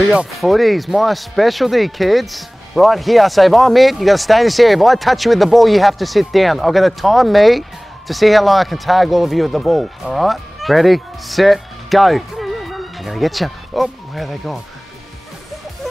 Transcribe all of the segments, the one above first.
We got footies, my specialty, kids. Right here, so if I'm it, you gotta stay in this area. If I touch you with the ball, you have to sit down. I'm gonna time me to see how long I can tag all of you with the ball, all right? Ready, set, go. I'm gonna get you. Oh, where are they gone?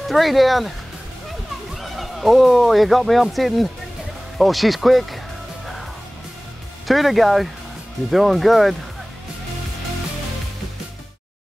Three down. Oh, you got me, I'm sitting. Oh, she's quick. Two to go. You're doing good.